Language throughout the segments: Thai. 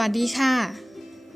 วัสดีค่ะ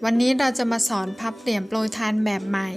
วันนี้เราจะมาสอนพับเหลี่ยมโปรยทานแบบใหม่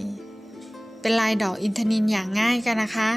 เป็นลายดอกอินทนินอย่างง่ายกันนะคะ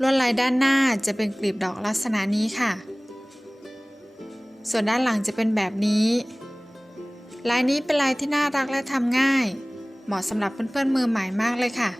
ลวดลายด้านหน้าจะเป็นกลีบดอกลักษณะนี้ค่ะ ส่วนด้านหลังจะเป็นแบบนี้ ลายนี้เป็นลายที่น่ารักและทำง่าย เหมาะสำหรับเพื่อนๆมือใหม่มากเลยค่ะ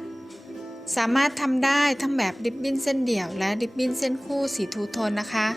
สามารถทำได้ทั้งแบบริบบิ้นเส้นเดี่ยวและริบบิ้นเส้นคู่สีทูโทนนะคะ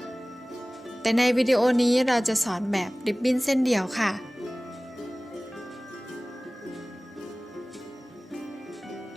แต่ในวิดีโอนี้เราจะสอนแบบริบบิ้นเส้นเดี่ยวค่ะ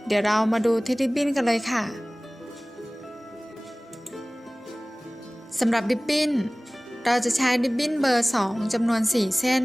เดี๋ยวเรามาดูที่ริบบิ้นกันเลยค่ะสำหรับริบบิ้น เราจะใช้ริบบิ้นเบอร์ 2จำนวน 4 เส้น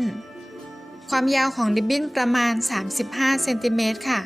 ความยาวของริบบิ้นประมาณ 35เซนติเมตรค่ะ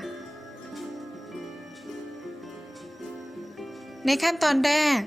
ในขั้นตอนแรก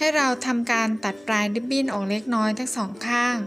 ให้เราทำการตัดปลายริบบิ้นออกเล็กน้อยทั้งสองข้าง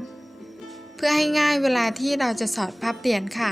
เพื่อให้ง่ายเวลาที่เราจะสอดพับเหรียญค่ะ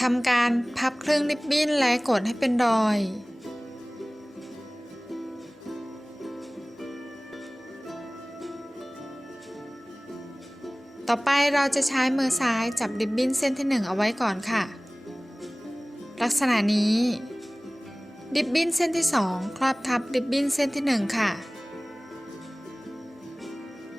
ทำการพับครึ่งริบบิ้นและกดให้เป็นรอย ต่อไปเราจะใช้มือซ้ายจับริบบิ้นเส้นที่ 1 เอาไว้ก่อนค่ะ ลักษณะนี้ริบบิ้นเส้นที่ 2 ครอบทับริบบิ้นเส้นที่ 1 ค่ะ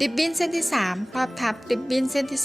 ริบบิ้นเส้นที่ 3 ครอบทับริบบิ้นเส้นที่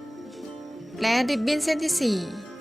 2 และริบบิ้นเส้นที่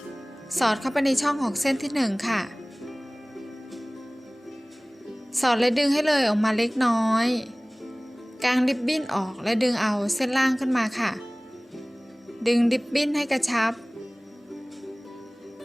4 สอดเข้าไปในช่องของเส้นที่ 1 ค่ะ สอดและดึงให้เลยออกมาเล็กน้อย กางริบบิ้นออกและดึงเอาเส้นล่างขึ้นมาค่ะ ดึงริบบิ้นให้กระชับ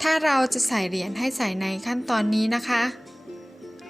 ถ้าเราจะใส่เหรียญให้ใส่ในขั้นตอนนี้นะคะ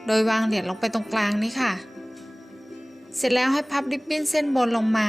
โดยวางเหรียญลงไปตรงกลางนี้ค่ะ เสร็จแล้วให้พับริบบิ้นเส้นบนลงมา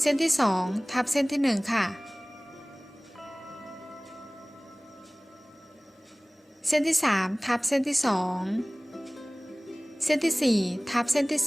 เส้นที่ 2 ทับเส้นที่ 1 ค่ะ เส้นที่ 3 ทับเส้นที่ 2 ส้นที่ 4 ทับเส้นที่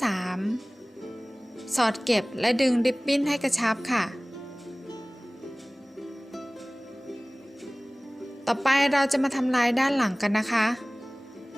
3 สอดเก็บและดึงริบบิ้นให้กระชับค่ะ ต่อไปเราจะมาทำลายด้านหลังกันนะคะ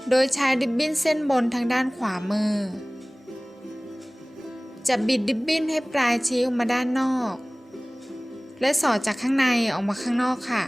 โดยใช้ริบบิ้นเส้นบนทางด้านขวามือ จะบิดริบบิ้นให้ปลายชี้ออกมาด้านนอก และสอดจากข้างในออกมาข้างนอกค่ะ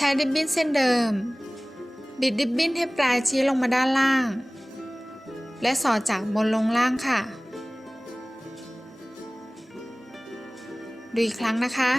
ใช้ริบบิ้นเส้นเดิม บิดริบบิ้นให้ปลายชี้ลงมาด้านล่าง และสอดจากบนลงล่างค่ะ ดูอีกครั้งนะคะ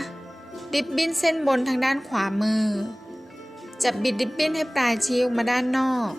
ริบบิ้นเส้นบนทางด้านขวามือ จับบิดริบบิ้นให้ปลายชี้ออกมาด้านนอก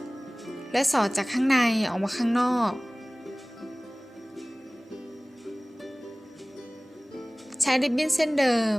และสอดจากข้างในออกมาข้างนอก ใช้ริบบิ้นเส้นเดิม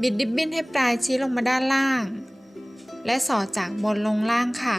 บิดดิบบิ้นให้ปลายชี้ลงมาด้านล่าง และสอดจากบนลงล่างค่ะ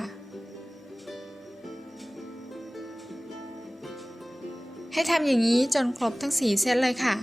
ให้ทำอย่างนี้จนครบทั้ง 4เส้นเลยค่ะ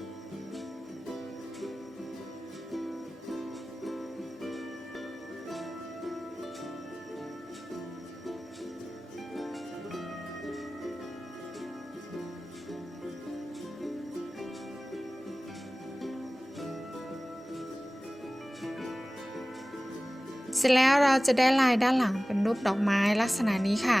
เสร็จแล้วเราจะได้ลายด้านหลังเป็นรูปดอกไม้ลักษณะนี้ค่ะ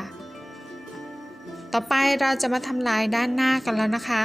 ต่อไปเราจะมาทำลายด้านหน้ากันแล้วนะคะ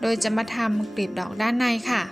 โดยจะมาทำกลีบดอกด้านในค่ะ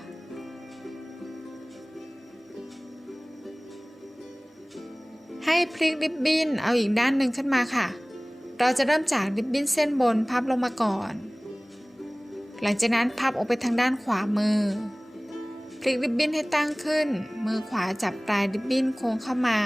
ให้พลิกริบบิ้นเอาอีกด้านหนึ่งขึ้นมาค่ะ เราจะเริ่มจากริบบิ้นเส้นบนพับลงมาก่อน หลังจากนั้นพับออกไปทางด้านขวามือ พลิกริบบิ้นให้ตั้งขึ้น มือขวาจับปลายริบบิ้นโค้งเข้ามา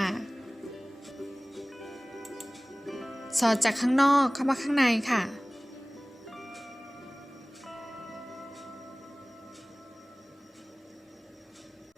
สอดจากข้างนอกเข้ามาข้างในค่ะ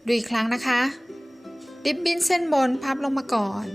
ดูอีกครั้งนะคะ ริบบิ้นเส้นบนพับลงมาก่อน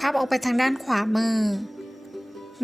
พับออกไปทางด้านขวามือ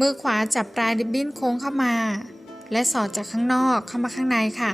มือขวาจับปลายริบบิ้นโค้งเข้ามา และสอดจากข้างนอกเข้ามาข้างในค่ะ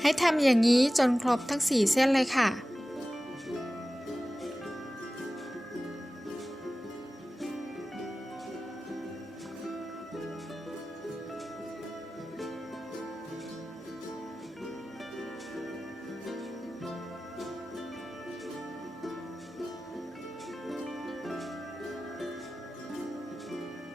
ให้ทำอย่างนี้จนครบทั้ง 4 เส้นเลยค่ะ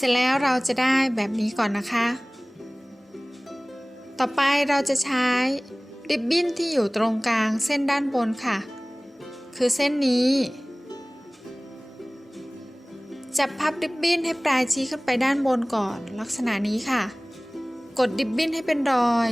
เสร็จแล้วเราจะได้แบบนี้ก่อนนะคะ ต่อไปเราจะใช้ริบบิ้นที่อยู่ตรงกลางเส้นด้านบนค่ะ คือเส้นนี้ จับพับริบบิ้นให้ปลายชี้ขึ้นไปด้านบนก่อนลักษณะนี้ค่ะ กดริบบิ้นให้เป็นรอย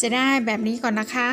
จะได้แบบนี้ก่อนนะคะ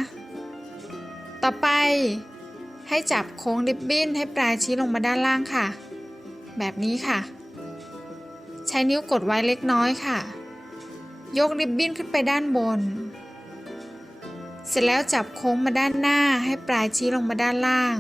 ต่อไปให้จับโค้งริบบิ้นให้ปลายชี้ลงมาด้านล่างค่ะ แบบนี้ค่ะ ใช้นิ้วกดไว้เล็กน้อยค่ะ ยกริบบิ้นขึ้นไปด้านบน เสร็จแล้วจับโค้งมาด้านหน้าให้ปลายชี้ลงมาด้านล่าง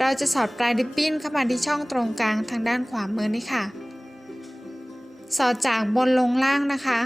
เราจะสอดปลายริบบิ้นเข้ามาที่ช่องตรงกลางทางด้านขวามือนี่ค่ะ สอดจากบนลงล่างนะคะ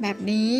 แบบนี้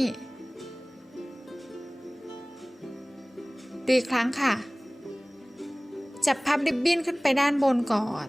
ดูอีครั้งค่ะ จับพับริบบิ้นขึ้นไปด้านบนก่อน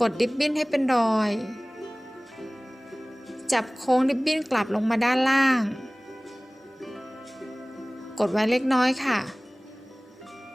กดริบบิ้นให้เป็นรอย จับโค้งริบบิ้นกลับลงมาด้านล่าง กดไว้เล็กน้อยค่ะ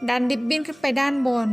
ดันริบบิ้นขึ้นไปด้านบน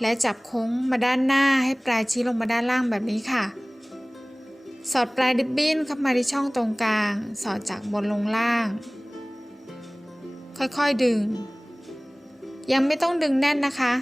และจับโค้งมาด้านหน้าให้ปลายชี้ลงมาด้านล่างแบบนี้ค่ะ สอดปลายริบบิ้นเข้ามาที่ช่องตรงกลาง สอดจากบนลงล่าง ค่อยๆดึง ยังไม่ต้องดึงแน่นนะคะ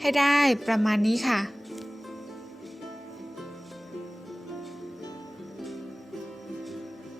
ให้ได้ประมาณนี้ค่ะ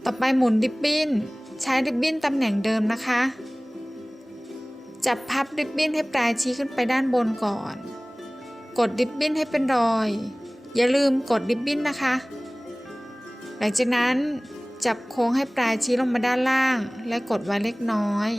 ต่อไปหมุนริบบิ้น ใช้ริบบิ้นตำแหน่งเดิมนะคะ จับพับริบบิ้นให้ปลายชี้ขึ้นไปด้านบนก่อน กดริบบิ้นให้เป็นรอย อย่าลืมกดริบบิ้นนะคะ หลังจากนั้นจับโค้งให้ปลายชี้ลงมาด้านล่าง และกดไว้เล็กน้อย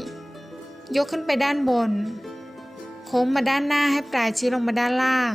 ยกขึ้นไปด้านบน โค้งมาด้านหน้าให้ปลายชี้ลงมาด้านล่าง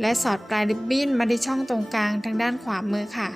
และสอดปลายริบบิ้นมาที่ช่องตรงกลางทางด้านขวามือค่ะ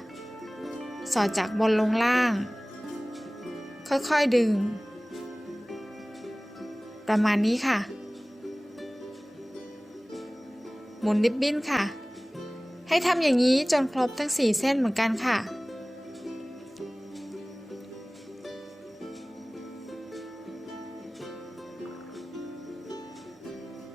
สอดจากบนลงล่าง ค่อยๆดึง ประมาณนี้ค่ะ หมุนริบบิ้นค่ะ ให้ทำอย่างนี้จนครบทั้ง 4 เส้นเหมือนกันค่ะ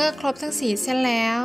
มื่อครบทั้ง 4 เส้นแล้ว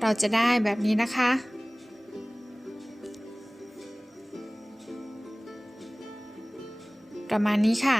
เราจะได้แบบนี้นะคะ ประมาณนี้ค่ะ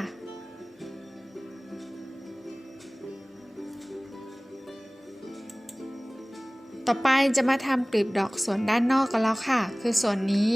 ต่อไปจะมาทำกลีบดอกส่วนด้านนอกกันแล้วค่ะ คือส่วนนี้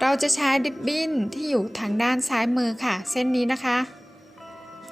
เราจะใช้ดิบบิ้นที่อยู่ทางด้านซ้ายมือค่ะ เส้นนี้นะคะ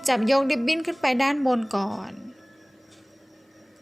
จับโยกริบบิ้นขึ้นไปด้านบนก่อน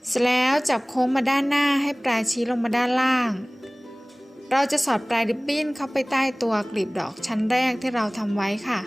เสร็จแล้วจับโค้งมาด้านหน้าให้ปลายชี้ลงมาด้านล่าง เราจะสอดปลายริบบิ้นเข้าไปใต้ตัวกลีบดอกชั้นแรกที่เราทำไว้ค่ะ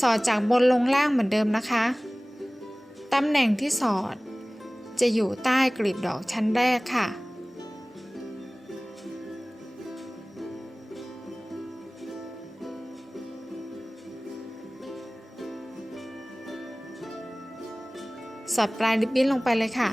สอดจากบนลงล่างเหมือนเดิมนะคะ ตำแหน่งที่สอดจะอยู่ใต้กลีบดอกชั้นแรกค่ะ สอดปลายริบบิ้นลงไปเลยค่ะ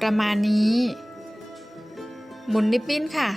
ประมาณนี้ หมุนริบบิ้นค่ะ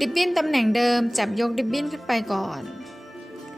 ริบบิ้นตำแหน่งเดิมจับยกริบบิ้นขึ้นไปก่อน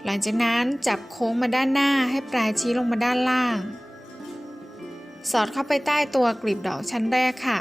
หลังจากนั้นจับโค้งมาด้านหน้าให้ปลายชี้ลงมาด้านล่าง สอดเข้าไปใต้ตัวกลีบดอกชั้นแรกค่ะ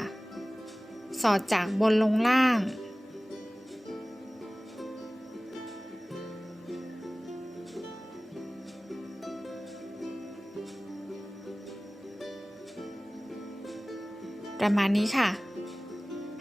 สอดจากบนลงล่าง ประมาณนี้ค่ะ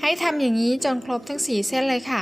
ให้ทำอย่างนี้จนครบทั้ง 4 เส้นเลยค่ะ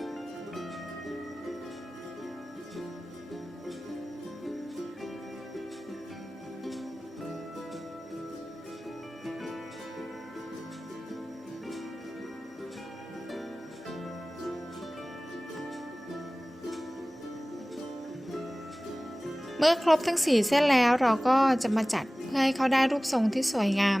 เมื่อครบทั้ง 4 เส้นแล้วเราก็จะมาจัดเพื่อให้เขาได้รูปทรงที่สวยงาม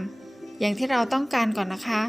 อย่างที่เราต้องการก่อนนะคะ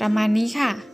ประมาณนี้ค่ะ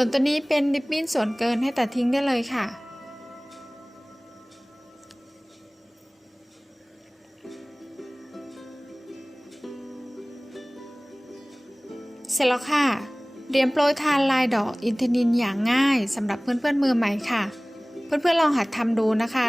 ส่วนตัวนี้เป็นริบบิ้นส่วนเกินให้ตัดทิ้งได้เลยค่ะ เสร็จแล้วค่ะ เรียมโปรยทานลายดอกอินทนินอย่างง่ายสำหรับเพื่อนๆมือใหม่ค่ะ เพื่อนๆลองหัดทำดูนะคะ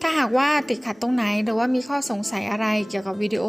ถ้าหากว่าติดขัดตรงไหนหรือว่ามีข้อสงสัยอะไรเกี่ยวกับวิดีโอ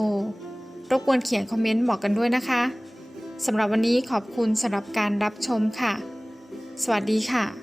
รบกวนเขียนคอมเมนต์บอกกันด้วยนะคะสำหรับวันนี้ขอบคุณสำหรับการรับชมค่ะ สวัสดีค่ะ